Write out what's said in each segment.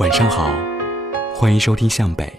晚上好，欢迎收听向北。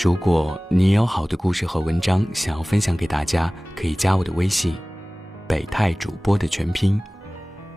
如果你有好的故事和文章想要分享给大家，可以加我的微信“北泰主播”的全拼，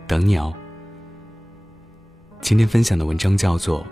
等你哦。今天分享的文章叫做《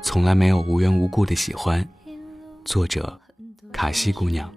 从来没有无缘无故的喜欢》，作者卡西姑娘。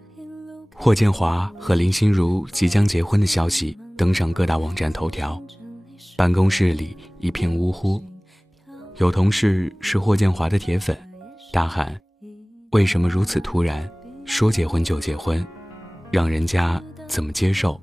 霍建华和林心如即将结婚的消息登上各大网站头条，办公室里一片呜呼。有同事是霍建华的铁粉，大喊：“为什么如此突然，说结婚就结婚，让人家怎么接受？”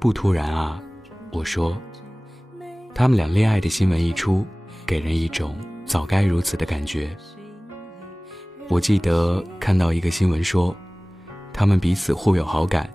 不突然啊，我说。他们俩恋爱的新闻一出，给人一种早该如此的感觉。我记得看到一个新闻说，他们彼此互有好感，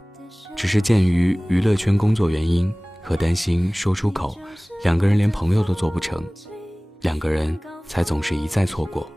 只是鉴于娱乐圈工作原因和担心说出口，两个人连朋友都做不成。两个人才总是一再错过。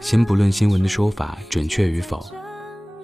先不论新闻的说法准确与否，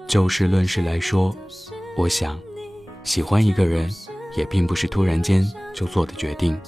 就事论事来说，我想，喜欢一个人也并不是突然间就做的决定，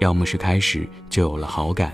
要么是开始就有了好感，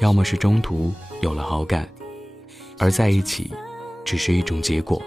要么是中途有了好感，而在一起，只是一种结果。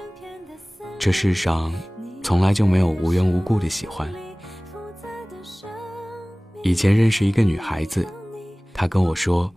这世上，从来就没有无缘无故的喜欢。以前认识一个女孩子。他跟我说，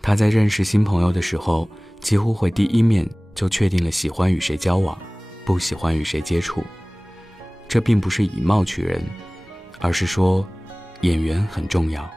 他在认识新朋友的时候，几乎会第一面就确定了喜欢与谁交往，不喜欢与谁接触。这并不是以貌取人，而是说，眼缘很重要。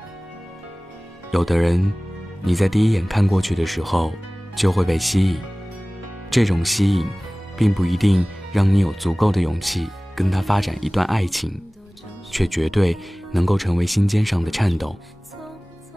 有的人，你在第一眼看过去的时候，就会被吸引。这种吸引，并不一定让你有足够的勇气跟他发展一段爱情，却绝对能够成为心尖上的颤抖。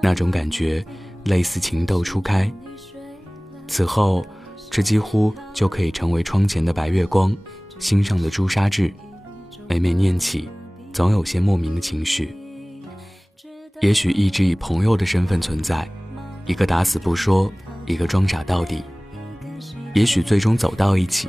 那种感觉，类似情窦初开。此后，这几乎就可以成为窗前的白月光，心上的朱砂痣。每每念起，总有些莫名的情绪。也许一直以朋友的身份存在，一个打死不说，一个装傻到底。也许最终走到一起，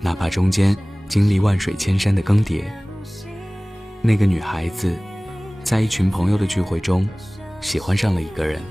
哪怕中间经历万水千山的更迭。那个女孩子，在一群朋友的聚会中。喜欢上了一个人，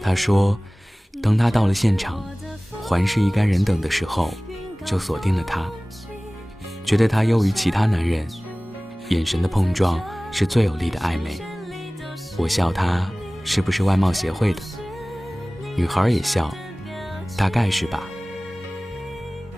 他说，当他到了现场，环视一干人等的时候，就锁定了他，觉得他优于其他男人，眼神的碰撞是最有力的暧昧。我笑他是不是外貌协会的，女孩也笑，大概是吧。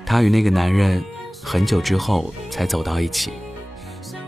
他与那个男人很久之后才走到一起，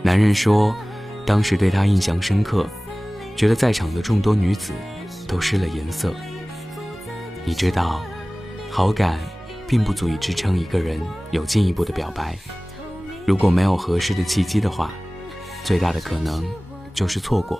男人说，当时对他印象深刻。觉得在场的众多女子都失了颜色。你知道，好感并不足以支撑一个人有进一步的表白。如果没有合适的契机的话，最大的可能就是错过。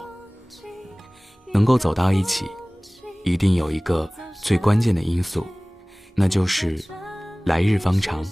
能够走到一起，一定有一个最关键的因素，那就是来日方长。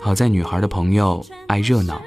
好在女孩的朋友爱热闹，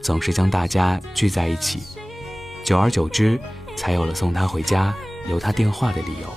总是将大家聚在一起。久而久之，才有了送他回家、留他电话的理由，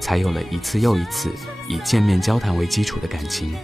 才有了一次又一次以见面交谈为基础的感情，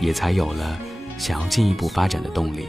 也才有了想要进一步发展的动力。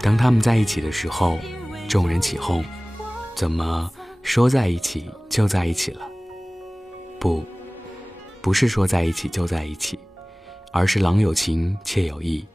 当他们在一起的时候，众人起哄：“怎么说在一起就在一起了？”不，不是说在一起就在一起，而是郎有情，妾有意。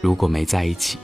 如果没在一起。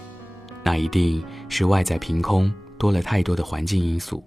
那一定是外在凭空多了太多的环境因素，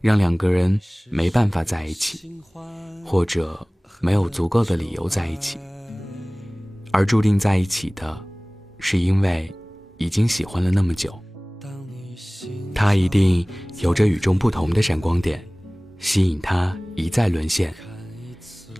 让两个人没办法在一起，或者没有足够的理由在一起。而注定在一起的，是因为已经喜欢了那么久。他一定有着与众不同的闪光点，吸引他一再沦陷。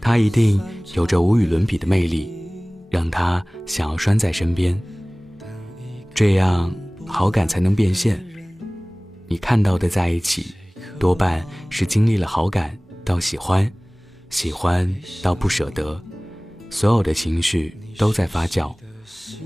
他一定有着无与伦比的魅力，让他想要拴在身边。这样好感才能变现。你看到的在一起，多半是经历了好感到喜欢，喜欢到不舍得，所有的情绪都在发酵，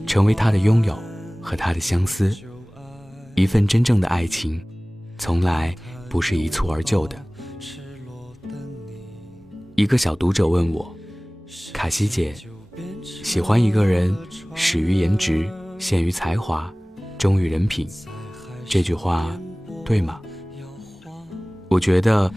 成为他的拥有和他的相思。一份真正的爱情，从来不是一蹴而就的。一个小读者问我：“卡西姐，喜欢一个人始于颜值。”限于才华，忠于人品，这句话对吗？我觉得，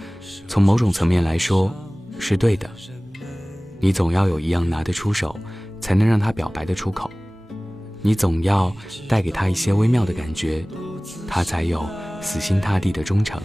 从某种层面来说，是对的。你总要有一样拿得出手，才能让他表白的出口。你总要带给他一些微妙的感觉，他才有死心塌地的忠诚。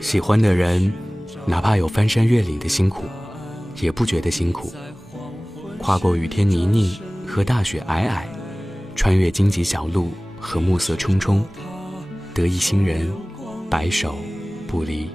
喜欢的人，哪怕有翻山越岭的辛苦，也不觉得辛苦。跨过雨天泥泞和大雪皑皑，穿越荆棘小路和暮色冲冲，得一心人。白首不离。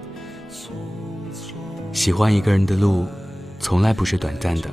喜欢一个人的路，从来不是短暂的，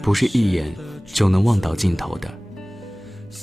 不是一眼就能望到尽头的。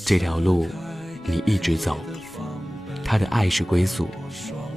这条路，你一直走，他的爱是归宿，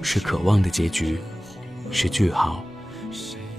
是渴望的结局，是句号，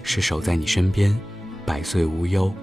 是守在你身边，百岁无忧。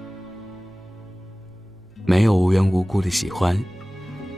没有无缘无故的喜欢，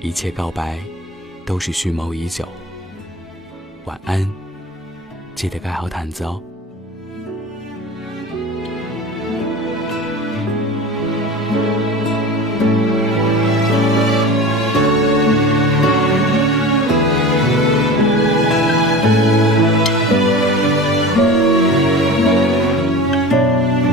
一切告白，都是蓄谋已久。晚安，记得盖好毯子哦。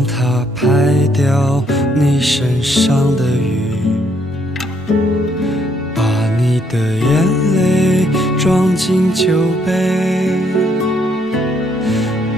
当他拍掉你身上的雨，把你的眼泪装进酒杯，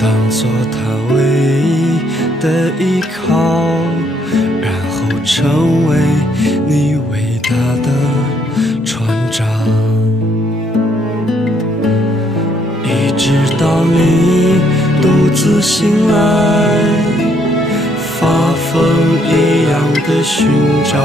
当做他唯一的依靠，然后成为你伟大的船长。一直到你独自醒来，的寻找，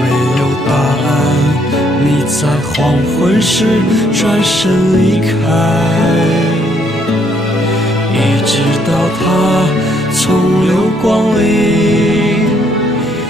没有答案。你在黄昏时转身离开，一直到他从流光里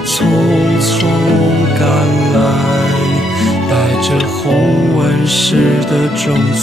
匆匆赶来，带着红纹石的种子。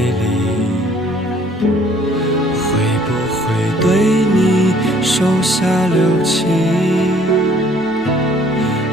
手下留情，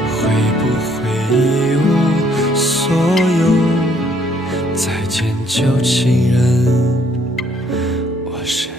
会不会一无所有？再见，旧情人，我是。